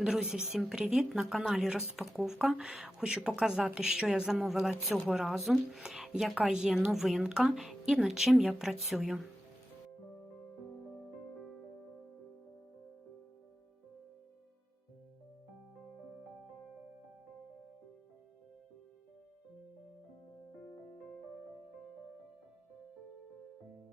Друзі, всім привіт! На каналі Розпаковка. Хочу показати, що я замовила цього разу, яка є новинка і над чим я працюю.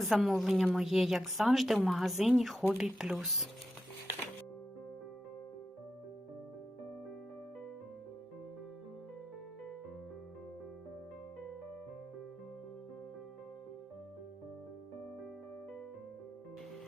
Замовлення моє, як завжди, в магазині Хобі Плюс.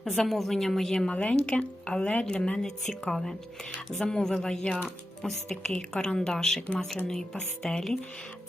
Замовлення моє маленьке, але для мене цікаве. Замовила я ось такий карандашик масляної пастелі.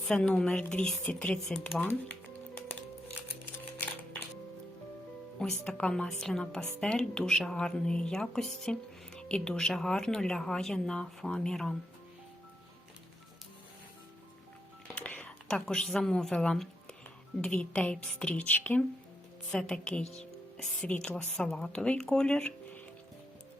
Це номер 232. Ось така масляна пастель дуже гарної якості і дуже гарно лягає на фоаміран. Також замовила дві тейп-стрічки. Це такий світло-салатовий колір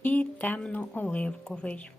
і темно-оливковий.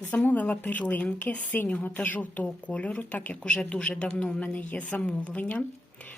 Замовила перлинки синього та жовтого кольору, так як уже дуже давно в мене є замовлення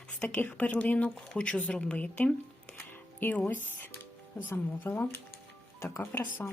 з таких перлинок, хочу зробити. І ось замовила така краса.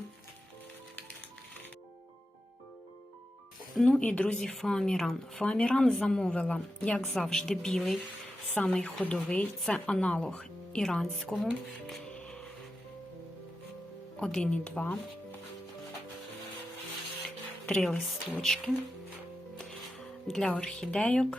Ну і, друзі, фоаміран. Фоаміран замовила, як завжди, білий, самий ходовий, це аналог іранського. 1,2, три листочки для орхідейок,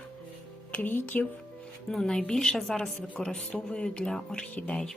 квітів. Ну, найбільше зараз використовую для орхідей.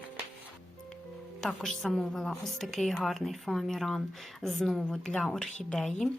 Також замовила ось такий гарний фоаміран знову для орхідеї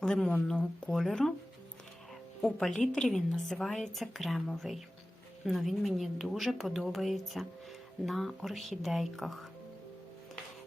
лимонного кольору. У палітрі він називається кремовий. Ну, Він мені дуже подобається на орхідейках.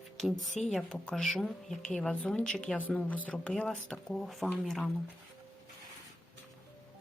В кінці я покажу, який вазончик я знову зробила з такого фоамірану.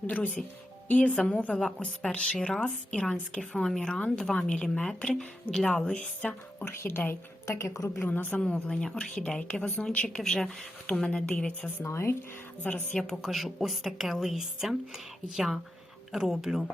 Друзі, і замовила ось перший раз іранський фоаміран 2 мм для листя орхідей. Так як роблю на замовлення орхідейки, вазончики, вже хто мене дивиться, знають. Зараз я покажу ось таке листя. Я роблю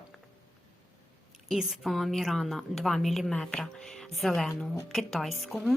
із фоамірана 2 мм зеленого китайського.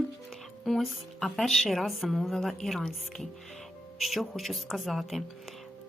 Ось, а перший раз замовила іранський. Що хочу сказати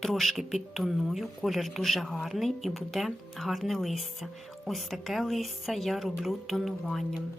трошки підтоную, колір дуже гарний і буде гарне листя. Ось таке листя я роблю тонуванням.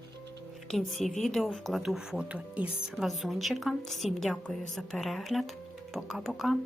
В кінці відео вкладу фото із вазончика. Всім дякую за перегляд. Пока-пока!